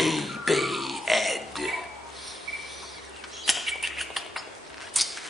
VB Ed.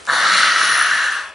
Ah.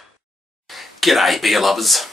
G'day beer lovers.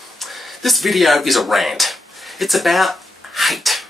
This video is a rant. It's about hate.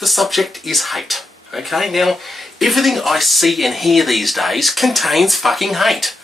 The subject is hate. Okay, now everything I see and hear these days contains fucking hate.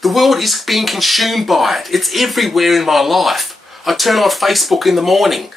The world is being consumed by it. It's everywhere in my life. I turn on Facebook in the morning.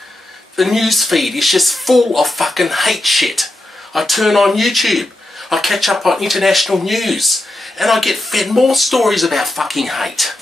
The news feed is just full of fucking hate shit. I turn on YouTube. I catch up on international news. And I get fed more stories about fucking hate.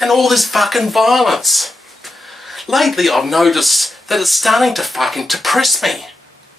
And all this fucking violence. Lately I've noticed that it's starting to fucking depress me.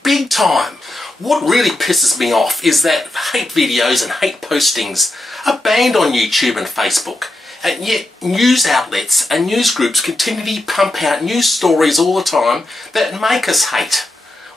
Big time. What really pisses me off is that hate videos and hate postings are banned on YouTube and Facebook. And yet news outlets and news groups continually pump out news stories all the time that make us hate.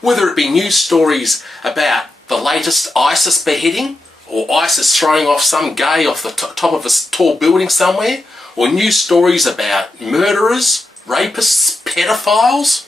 Whether it be news stories about the latest ISIS beheading, or ISIS throwing off some gay off the top of a tall building somewhere, or news stories about murderers, rapists, pedophiles.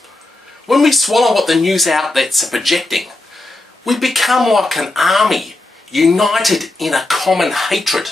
When we swallow what the news outlets are projecting, we become like an army united in a common hatred.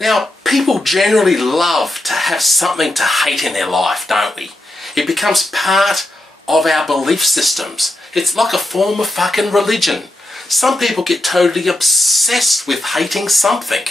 Now, people generally love to have something to hate in their life, don't we? It becomes part of our belief systems. It's like a form of fucking religion. Some people get totally obsessed with hating something.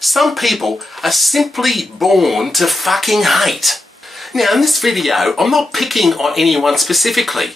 Some people are simply born to fucking hate. Now in this video, I'm not picking on anyone specifically.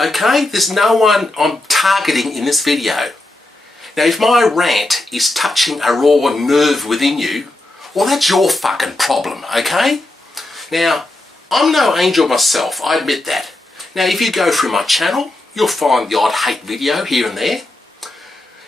Okay, there's no one I'm targeting in this video. Now if my rant is touching a raw nerve within you, well that's your fucking problem, okay? Now, I'm no angel myself, I admit that. Now if you go through my channel, you'll find the odd hate video here and there.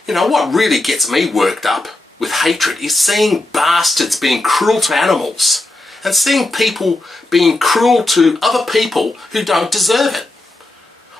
You know, what really gets me worked up with hatred is seeing bastards being cruel to animals and seeing people being cruel to other people who don't deserve it.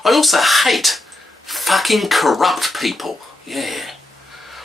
I also hate fucking corrupt people. Yeah.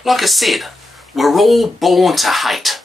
Like I said, we're all born to hate.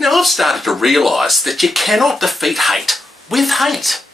Now I've started to realise that you cannot defeat hate with hate.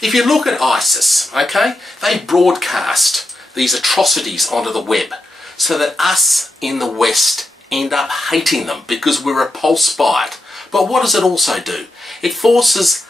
If you look at ISIS, okay, they broadcast these atrocities onto the web so that us in the West end up hating them because we're repulsed by it. But what does it also do? It forces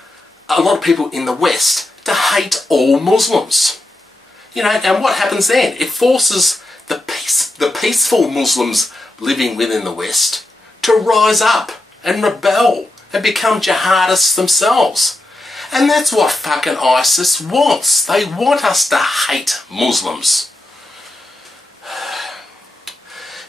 a lot of people in the West to hate all Muslims. You know, and what happens then? It forces the, peace, the peaceful Muslims living within the West to rise up and rebel and become jihadists themselves. And that's what fucking ISIS wants. They want us to hate Muslims.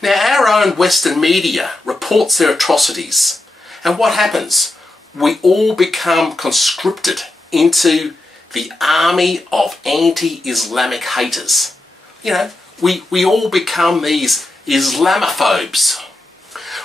Now our own Western media reports their atrocities. And what happens? We all become conscripted into the army of anti-Islamic haters. You know, we, we all become these Islamophobes.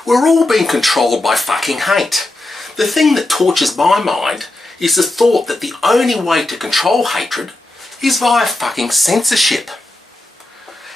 We're all being controlled by fucking hate. The thing that tortures my mind is the thought that the only way to control hatred is via fucking censorship.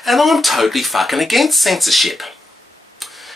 And I'm totally fucking against censorship.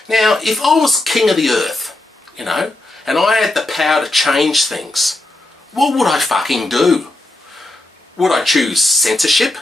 Now, if I was king of the earth, you know, and I had the power to change things, what would I fucking do? Would I choose censorship?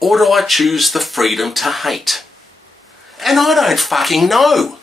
Or do I choose the freedom to hate? And I don't fucking know.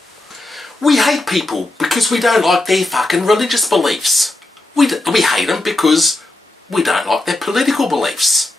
We hate people because we don't like their fucking religious beliefs. We, we hate them because we don't like their political beliefs.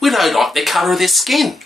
We don't like the colour of their skin.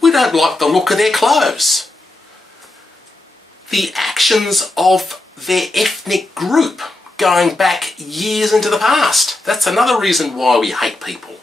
We don't like the look of their clothes. The actions of their ethnic group going back years into the past. That's another reason why we hate people.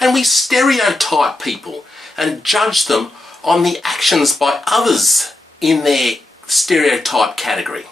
And we stereotype people and judge them on the actions by others in their stereotype category.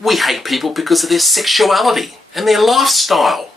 We hate people because of their sexuality and their lifestyle.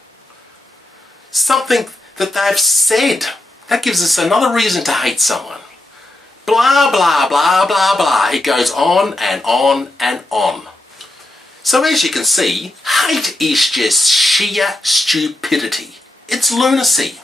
Something that they've said. That gives us another reason to hate someone. Blah, blah, blah, blah, blah. It goes on and on and on. So as you can see, hate is just sheer stupidity. It's lunacy.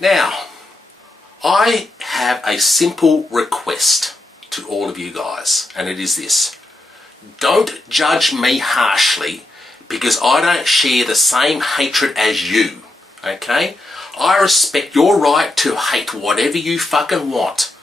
Now, I have a simple request to all of you guys, and it is this. Don't judge me harshly because I don't share the same hatred as you, okay? I respect your right to hate whatever you fucking want.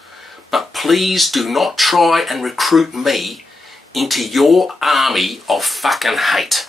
But please do not try and recruit me into your army of fucking hate.